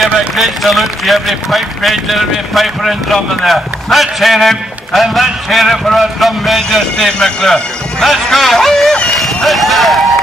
give a great salute to every pipe major, every piper and drummer there. Let's hear him, and let's hear it for our drum major, Steve McClure. Let's go! Let's hear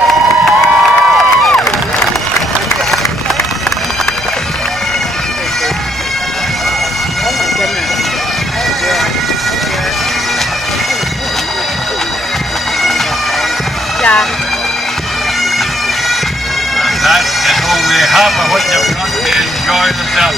Look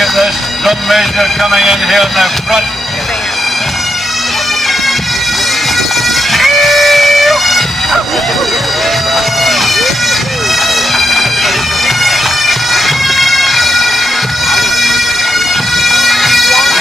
at this drum major coming in here in the front.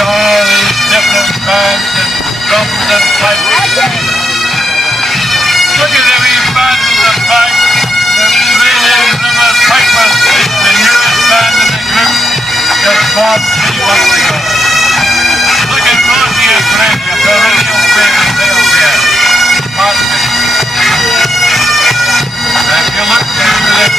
All these different bands and drums and pipes. Look at the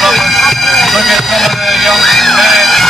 drummers, look at some of the young men,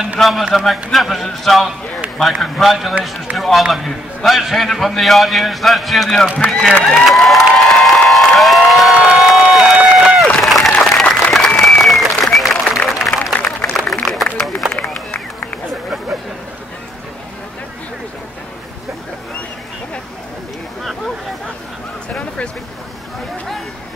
and drummers, a magnificent sound. My congratulations to all of you. Let's hear it from the audience. Let's hear the appreciation.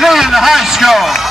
Dunedin High School.